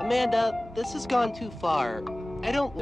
Amanda, this has gone too far. I don't.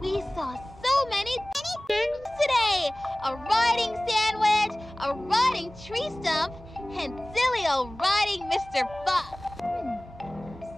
We saw so many, many things today. A rotting sandwich, a rotting tree stump, and silly old rotting Mr. Fox.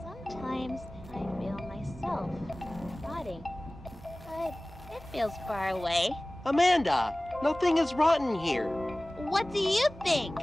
Sometimes I feel myself rotting, but it feels far away. Amanda, nothing is rotten here. What do you think?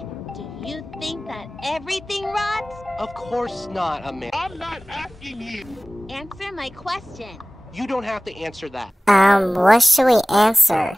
Do you think that everything rots? Of course not, Amanda. I'm not asking you. Answer my question. You don't have to answer that. Um, what should we answer?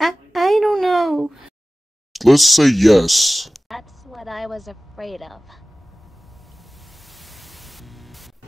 I, I don't know. Let's say yes. That's what I was afraid of.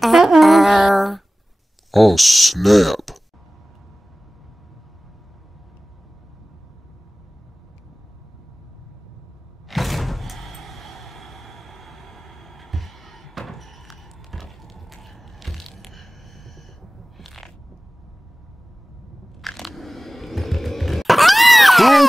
Uh-oh. Oh, snap.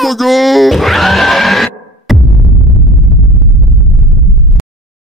Oh my god!